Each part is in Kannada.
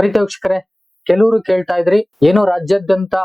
ಪ್ರೀತಿ ಕೆಲವರು ಕೇಳ್ತಾ ಇದ್ರಿ, ಏನೋ ರಾಜ್ಯಾದ್ಯಂತ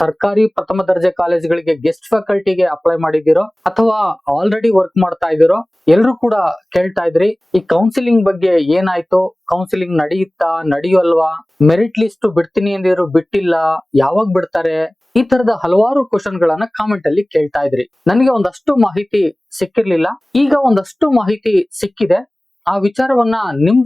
ಸರ್ಕಾರಿ ಪ್ರಥಮ ದರ್ಜೆ ಕಾಲೇಜುಗಳಿಗೆ ಗೆಸ್ಟ್ ಫ್ಯಾಕಲ್ಟಿಗೆ ಅಪ್ಲೈ ಮಾಡಿದಿರೋ ಅಥವಾ ಆಲ್ರೆಡಿ ವರ್ಕ್ ಮಾಡ್ತಾ ಇದ್ದೀರೋ, ಎಲ್ರು ಕೂಡ ಕೇಳ್ತಾ ಇದ್ರಿ, ಈ ಕೌನ್ಸಿಲಿಂಗ್ ಬಗ್ಗೆ ಏನಾಯ್ತು ಕೌನ್ಸಿಲಿಂಗ್ ನಡೆಯುತ್ತಾ ನಡೆಯೋಲ್ವಾ ಮೆರಿಟ್ ಲಿಸ್ಟ್ ಬಿಡ್ತೀನಿ ಅಂದಿದ್ರು ಬಿಟ್ಟಿಲ್ಲ, ಯಾವಾಗ ಬಿಡ್ತಾರೆ, ಈ ತರದ ಹಲವಾರು ಕ್ವಶನ್ ಗಳನ್ನ ಕಾಮೆಂಟ್ ಅಲ್ಲಿ ಕೇಳ್ತಾ ಇದ್ರಿ. ನನಗೆ ಒಂದಷ್ಟು ಮಾಹಿತಿ ಸಿಕ್ಕಿರ್ಲಿಲ್ಲ, ಈಗ ಒಂದಷ್ಟು ಮಾಹಿತಿ ಸಿಕ್ಕಿದೆ, ಆ ವಿಚಾರವನ್ನ ನಿಮ್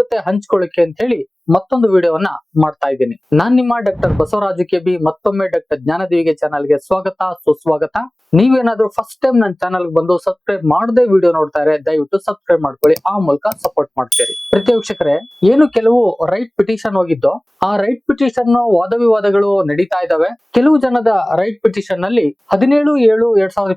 ಜೊತೆ ಹಂಚ್ಕೊಳ್ಳಿಕ್ಕೆ ಅಂತ ಹೇಳಿ ಮತ್ತೊಂದು ವಿಡಿಯೋವನ್ನ ಮಾಡ್ತಾ ಇದ್ದೀನಿ. ನಾನ್ ನಿಮ್ಮ ಡಾಕ್ಟರ್ ಬಸವರಾಜು ಕೆ ಬಿ ಮತ್ತೊಮ್ಮೆ ಡಾಕ್ಟರ್ ಜ್ಞಾನದೇವಿಗೆ ಚಾನಲ್ಗೆ ಸ್ವಾಗತ. ಸುಸ್ವಾಗತ. ನೀವೇನಾದ್ರೂ ಫಸ್ಟ್ ಟೈಮ್ ನನ್ನ ಚಾನಲ್ ಬಂದು ಸಬ್ಸ್ಕ್ರೈಬ್ ಮಾಡದೆ ವಿಡಿಯೋ ನೋಡ್ತಾ ಇದ್ರೆ ದಯವಿಟ್ಟು ಸಬ್ಸ್ಕ್ರೈಬ್ ಮಾಡ್ಕೊಳ್ಳಿ. ಆ ಮೂಲಕ ಸಪೋರ್ಟ್ ಮಾಡ್ತೀರಿ. ಪ್ರತಿ ವೀಕ್ಷಕರೇ, ಏನು ಕೆಲವು ರೈಟ್ ಪಿಟಿಷನ್ ಹೋಗಿದ್ದು, ಆ ರೈಟ್ ಪಿಟಿಷನ್ ವಾದ ವಿವಾದಗಳು ನಡೀತಾ ಇದಾವೆ ಕೆಲವು ಜನದ ರೈಟ್ ಪಿಟಿಷನ್ನಲ್ಲಿ ಹದಿನೇಳು, ಏಳು, ಎರಡ್ ಸಾವಿರದ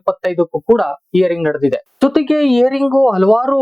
ಇಪ್ಪತ್ತೈದಕ್ಕೂ ಕೂಡ ಹಿಯರಿಂಗ್ ನಡೆದಿದೆ. ಜೊತೆಗೆ ಹಿಯರಿಂಗು ಹಲವಾರು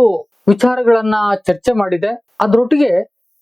ವಿಚಾರಗಳನ್ನ ಚರ್ಚೆ ಮಾಡಿದೆ. ಅದ್ರೊಟ್ಟಿಗೆ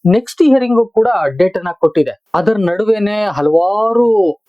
ನೆಕ್ಸ್ಟ್ ಹಿಯರಿಂಗು ಕೂಡ ಡೇಟ್ ಅನ್ನ ಕೊಟ್ಟಿದೆ. ಅದರ ನಡುವೆನೆ ಹಲವಾರು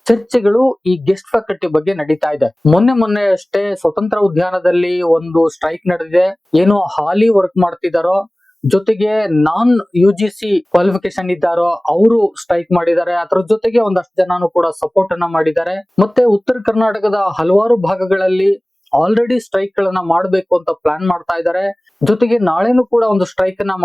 ಚರ್ಚೆಗಳು ಈ ಗೆಸ್ಟ್ ಫ್ಯಾಕಲ್ಟಿ ಬಗ್ಗೆ ನಡೀತಾ ಇದೆ. ಮೊನ್ನೆ ಮೊನ್ನೆ ಅಷ್ಟೇ ಸ್ವತಂತ್ರ ಉದ್ಯಾನದಲ್ಲಿ ಒಂದು ಸ್ಟ್ರೈಕ್ ನಡೆದಿದೆ. ಏನೋ ಹಾಲಿ ವರ್ಕ್ ಮಾಡ್ತಿದಾರೋ, ಜೊತೆಗೆ non U G C qualification ಇದ್ದಾರೋ, ಅವರು ಸ್ಟ್ರೈಕ್ ಮಾಡಿದ್ದಾರೆ. ಅದರ ಜೊತೆಗೆ ಒಂದಷ್ಟು ಜನನು ಕೂಡ ಸಪೋರ್ಟ್ ಅನ್ನ ಮಾಡಿದ್ದಾರೆ. ಮತ್ತೆ ಉತ್ತರ ಕರ್ನಾಟಕದ ಹಲವಾರು ಭಾಗಗಳಲ್ಲಿ ಆಲ್ರೆಡಿ ಸ್ಟ್ರೈಕ್ ಗಳನ್ನ ಮಾಡಬೇಕು ಅಂತ ಪ್ಲಾನ್ ಮಾಡ್ತಾ ಇದ್ದಾರೆ. ಜೊತೆಗೆ ನಾಳೆನೂ ಕೂಡ ಒಂದು ಸ್ಟ್ರೈಕ್ ಅನ್ನ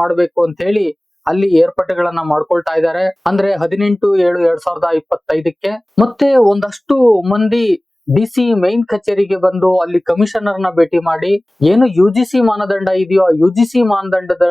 ಮಾಡಬೇಕು ಅಂತ ಹೇಳಿ ಅಲ್ಲಿ ಏರ್ಪಾಟುಗಳನ್ನ ಮಾಡ್ಕೊಳ್ತಾ ಇದ್ದಾರೆ ಅಂದ್ರೆ ಹದಿನೆಂಟು ಏಳು ಎರಡ್ ಸಾವಿರದ ಇಪ್ಪತ್ತೈದಕ್ಕೆ. ಮತ್ತೆ ಒಂದಷ್ಟು ಮಂದಿ ಡಿಸಿ ಮೈನ್ ಕಚೇರಿಗೆ ಬಂದು ಅಲ್ಲಿ ಕಮಿಷನರ್ನ ಭೇಟಿ ಮಾಡಿ, ಏನು ಯು ಜಿ ಸಿ ಮಾನದಂಡ ಇದೆಯೋ? ಯು ಜಿ ಸಿ ಮಾನದಂಡದ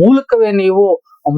ಮೂಲಕವೇ ನೀವು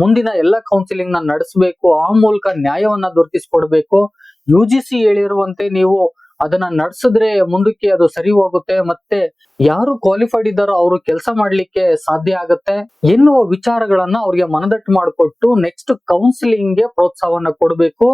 ಮುಂದಿನ ಎಲ್ಲ ಕೌನ್ಸಿಲಿಂಗ್ನ ನಡೆಸಬೇಕು, ಆ ಮೂಲಕ ನ್ಯಾಯವನ್ನ ದೊರಕಿಸಿಕೊಡ್ಬೇಕು ಯು ಜಿ ಸಿ ಹೇಳಿರುವಂತೆ ನೀವು ಅದನ್ನ ನಡೆಸಿದ್ರೆ ಮುಂದಕ್ಕೆ ಅದು ಸರಿ ಹೋಗುತ್ತೆ. ಮತ್ತೆ ಯಾರು ಕ್ವಾಲಿಫೈಡ್ ಇದ್ದಾರೋ ಅವರು ಕೆಲಸ ಮಾಡ್ಲಿಕ್ಕೆ ಸಾಧ್ಯ ಆಗುತ್ತೆ ಎನ್ನುವ ವಿಚಾರಗಳನ್ನ ಅವ್ರಿಗೆ ಮನದಟ್ಟು ಮಾಡಿಕೊಟ್ಟು ನೆಕ್ಸ್ಟ್ ಕೌನ್ಸಿಲಿಂಗ್ಗೆ ಪ್ರೋತ್ಸಾಹವನ್ನ ಕೊಡಬೇಕು.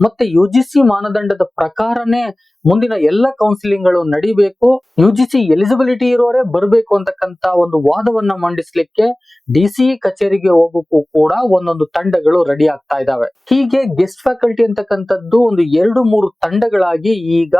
ಮತ್ತೆ ಯು ಜಿ ಸಿ ಮಾನದಂಡದ ಪ್ರಕಾರನೇ ಮುಂದಿನ ಎಲ್ಲ ಕೌನ್ಸಿಲಿಂಗ್ಗಳು ನಡಿಬೇಕು. ಯು ಜಿ ಸಿ ಎಲಿಜಿಬಿಲಿಟಿ ಇರೋರೇ ಬರಬೇಕು ಅಂತಕ್ಕಂತ ಒಂದು ವಾದವನ್ನ ಮಂಡಿಸ್ಲಿಕ್ಕೆ ಡಿ ಸಿ ಕಚೇರಿಗೆ ಹೋಗೋಕ್ಕೂ ಕೂಡ ಒಂದೊಂದು ತಂಡಗಳು ರೆಡಿ ಆಗ್ತಾ ಇದಾವೆ. ಹೀಗೆ ಗೆಸ್ಟ್ ಫ್ಯಾಕಲ್ಟಿ ಅಂತಕ್ಕಂಥದ್ದು ಒಂದು ಎರಡು ಮೂರು ತಂಡಗಳಾಗಿ ಈಗ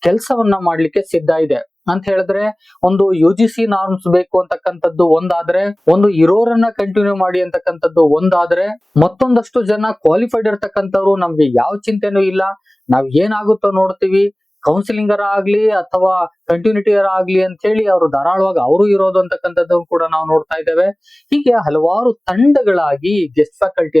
ಕೆಲಸವನ್ನ ಮಾಡ್ಲಿಕ್ಕೆ ಸಿದ್ಧ ಇದೆ. ಅಂತ ಹೇಳಿದ್ರೆ ಒಂದು ಯು ಜಿ ಸಿ ನಾರ್ಮ್ಸ್ ಬೇಕು ಅಂತಕ್ಕಂಥದ್ದು ಒಂದಾದ್ರೆ ಒಂದು ಇರೋರನ್ನ ಕಂಟಿನ್ಯೂ ಮಾಡಿ ಅಂತಕ್ಕಂಥದ್ದು ಒಂದಾದ್ರೆ ಮತ್ತೊಂದಷ್ಟು ಜನ ಕ್ವಾಲಿಫೈಡ್ ಇರ್ತಕ್ಕಂಥವ್ರು ನಮ್ಗೆ ಯಾವ ಚಿಂತೆನೂ ಇಲ್ಲ. ನಾವ್ ಏನಾಗುತ್ತೋ ನೋಡ್ತೀವಿ. ಕೌನ್ಸಿಲಿಂಗರ ಆಗ್ಲಿ ಅಥವಾ ಕಂಟಿನ್ಯೂಟಿಯರ್ ಆಗ್ಲಿ ಅಂತ ಹೇಳಿ ಅವರು ಧಾರಾಳವಾಗಿ ಅವರು ಇರೋದು ಅಂತಕ್ಕಂಥದ್ದು ಕೂಡ ನಾವು ನೋಡ್ತಾ ಇದ್ದೇವೆ. ಹೀಗೆ ಹಲವಾರು ತಂಡಗಳಾಗಿ ಗೆಸ್ಟ್ ಫ್ಯಾಕಲ್ಟಿ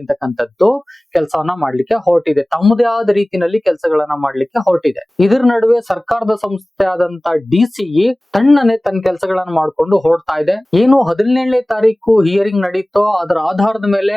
ಅಂತಕ್ಕಂಥದ್ದು ಕೆಲಸವನ್ನ ಮಾಡ್ಲಿಕ್ಕೆ ಹೊರಟಿದೆ. ತಮ್ಮದೇ ಆದ ರೀತಿಯಲ್ಲಿ ಕೆಲಸಗಳನ್ನ ಮಾಡ್ಲಿಕ್ಕೆ ಹೊರಟಿದೆ. ಇದರ ನಡುವೆ ಸರ್ಕಾರದ ಸಂಸ್ಥೆ ಆದಂತ ಡಿ ಸಿಇ ತಣ್ಣನೆ ತನ್ನ ಕೆಲಸಗಳನ್ನ ಮಾಡ್ಕೊಂಡು ಹೊರಡ್ತಾ ಇದೆ. ಏನು ಹದಿನೇಳನೇ ತಾರೀಕು ಹಿಯರಿಂಗ್ ನಡೀತೋ ಅದರ ಆಧಾರದ ಮೇಲೆ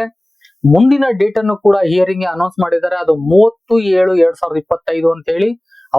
ಮುಂದಿನ ಡೇಟ್ ಅನ್ನು ಕೂಡ ಹಿಯರಿಂಗ್ ಅನೌನ್ಸ್ ಮಾಡಿದ್ದಾರೆ. ಅದು ಮೂವತ್ತು ಏಳು ಎರಡ್ ಸಾವಿರದ ಇಪ್ಪತ್ತೈದು ಅಂತ ಹೇಳಿ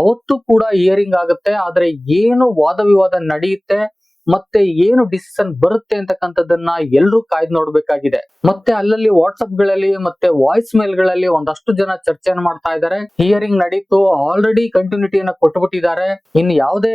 ಅವತ್ತು ಕೂಡ ಹಿಯರಿಂಗ್ ಆಗುತ್ತೆ, ಆದ್ರೆ ಏನು ವಾದ ವಿವಾದ ನಡೆಯುತ್ತೆ, ಮತ್ತೆ ಏನು ಡಿಸಿಷನ್ ಬರುತ್ತೆ ಅಂತಕ್ಕಂಥದ್ದನ್ನ ಎಲ್ಲರೂ ಕಾಯ್ದು ನೋಡ್ಬೇಕಾಗಿದೆ. ಮತ್ತೆ ಅಲ್ಲಲ್ಲಿ ವಾಟ್ಸ್ಆಪ್ಗಳಲ್ಲಿ, ಮತ್ತೆ ವಾಯ್ಸ್ ಮೇಲ್ಗಳಲ್ಲಿ ಒಂದಷ್ಟು ಜನ ಚರ್ಚೆಯನ್ನು ಮಾಡ್ತಾ ಇದ್ದಾರೆ. ಹಿಯರಿಂಗ್ ನಡೀತು ಆಲ್ರೆಡಿ ಕಂಟಿನ್ಯೂಟಿಯನ್ನ ಕೊಟ್ಟುಬಿಟ್ಟಿದ್ದಾರೆ ಇನ್ನು ಯಾವುದೇ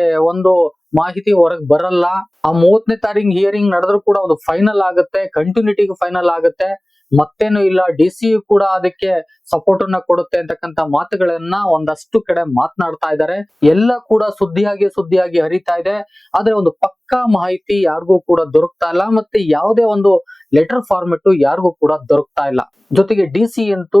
ಒಂದು ಮಾಹಿತಿ ಹೊರಗೆ ಬರಲ್ಲ. ಆ ಮೂವತ್ತನೇ ತಾರೀಕು ಹಿಯರಿಂಗ್ ನಡೆದ್ರು ಕೂಡ ಒಂದು ಫೈನಲ್ ಆಗುತ್ತೆ ಕಂಟಿನ್ಯೂಟಿಗೆ ಫೈನಲ್ ಆಗುತ್ತೆ. ಮತ್ತೇನು ಇಲ್ಲ ಡಿ ಸಿ ಕೂಡ ಅದಕ್ಕೆ ಸಪೋರ್ಟ್ ಅನ್ನ ಕೊಡುತ್ತೆ ಅಂತಕ್ಕಂತ ಮಾತುಗಳನ್ನ ಒಂದಷ್ಟು ಕಡೆ ಮಾತನಾಡ್ತಾ ಇದ್ದಾರೆ. ಎಲ್ಲ ಕೂಡ ಸುದ್ದಿಯಾಗಿ ಸುದ್ದಿಯಾಗಿ ಹರಿತಾ ಇದೆ. ಆದ್ರೆ ಒಂದು ಪಕ್ಕಾ ಮಾಹಿತಿ ಯಾರಿಗೂ ಕೂಡ ದೊರಕ್ತಾ ಇಲ್ಲ ಮತ್ತೆ ಯಾವುದೇ ಒಂದು ಲೆಟರ್ ಫಾರ್ಮೆಟ್ ಯಾರಿಗೂ ಕೂಡ ದೊರಕ್ತಾ ಇಲ್ಲ. ಜೊತೆಗೆ ಡಿ ಸಿ ಅಂತೂ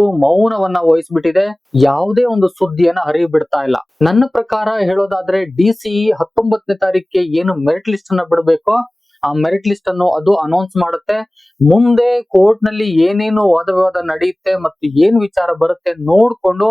ಮೌನವನ್ನ ವಹಿಸ್ಬಿಟ್ಟಿದೆ. ಯಾವುದೇ ಒಂದು ಸುದ್ದಿಯನ್ನ ಹರಿಬಿಡ್ತಾ ಇಲ್ಲ. ನನ್ನ ಪ್ರಕಾರ ಹೇಳೋದಾದ್ರೆ ಡಿ ಸಿ ಹತ್ತೊಂಬತ್ತನೇ ತಾರೀಕಿಗೆ ಏನು ಮೆರಿಟ್ ಲಿಸ್ಟ್ ಅನ್ನ ಬಿಡಬೇಕೋ ಆ ಮೆರಿಟ್ ಲಿಸ್ಟ್ ಅನ್ನು ಅದು ಅನೌನ್ಸ್ ಮಾಡುತ್ತೆ. ಮುಂದೆ ಕೋರ್ಟ್ನಲ್ಲಿ ಏನೇನು ವಾದ ವಿವಾದ ನಡೆಯುತ್ತೆ ಮತ್ತು ಏನ್ ವಿಚಾರ ಬರುತ್ತೆ ನೋಡ್ಕೊಂಡು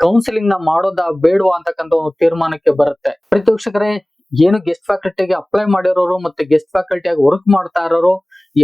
ಕೌನ್ಸಿಲಿಂಗ್ನ ಮಾಡೋದಾ ಬೇಡವಾ ಅಂತಕ್ಕಂಥ ಒಂದು ತೀರ್ಮಾನಕ್ಕೆ ಬರುತ್ತೆ. ಪ್ರತಿ ವೀಕ್ಷಕರೇ ಏನು ಗೆಸ್ಟ್ ಫ್ಯಾಕಲ್ಟಿಗೆ ಅಪ್ಲೈ ಮಾಡಿರೋರು ಮತ್ತೆ ಗೆಸ್ಟ್ ಫ್ಯಾಕಲ್ಟಿಯಾಗಿ ವರ್ಕ್ ಮಾಡ್ತಾ ಇರೋರು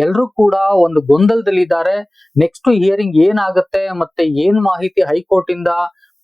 ಎಲ್ರು ಕೂಡ ಒಂದು ಗೊಂದಲದಲ್ಲಿ ಇದ್ದಾರೆ ನೆಕ್ಸ್ಟ್ ಹಿಯರಿಂಗ್ ಏನಾಗುತ್ತೆ ಮತ್ತೆ ಏನ್ ಮಾಹಿತಿ ಹೈಕೋರ್ಟ್ ಇಂದ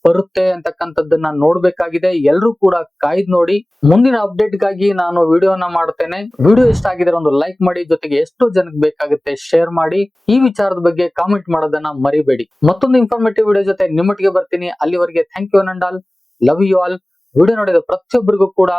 ಬರುತ್ತೆ ಅಂತಕ್ಕಂಥದ್ದನ್ನ ನೋಡ್ಬೇಕಾಗಿದೆ. ಎಲ್ರು ಕೂಡ ಕಾಯ್ದು ನೋಡಿ. ಮುಂದಿನ ಅಪ್ಡೇಟ್ಗಾಗಿ ನಾನು ವಿಡಿಯೋನ ಮಾಡ್ತೇನೆ. ವಿಡಿಯೋ ಇಷ್ಟ ಆಗಿದ್ರೆ ಒಂದು ಲೈಕ್ ಮಾಡಿ, ಜೊತೆಗೆ ಎಷ್ಟು ಜನಕ್ಕೆ ಬೇಕಾಗುತ್ತೆ ಶೇರ್ ಮಾಡಿ. ಈ ವಿಚಾರದ ಬಗ್ಗೆ ಕಾಮೆಂಟ್ ಮಾಡೋದನ್ನ ಮರಿಬೇಡಿ. ಮತ್ತೊಂದು ಇನ್ಫಾರ್ಮೇಟಿವ್ ವಿಡಿಯೋ ಜೊತೆ ನಿಮ್ಮೊಟ್ಟಿಗೆ ಬರ್ತೀನಿ. ಅಲ್ಲಿವರೆಗೆ ಥ್ಯಾಂಕ್ ಯು ನಂಡಾಲ್ ಲವ್ ಯು ಆಲ್ ವಿಡಿಯೋ ನೋಡಿದ ಪ್ರತಿಯೊಬ್ಬರಿಗೂ ಕೂಡ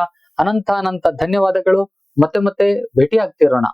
ಅನಂತ ಅನಂತ ಧನ್ಯವಾದಗಳು. ಮತ್ತೆ ಮತ್ತೆ ಭೇಟಿ ಆಗ್ತಿರೋಣ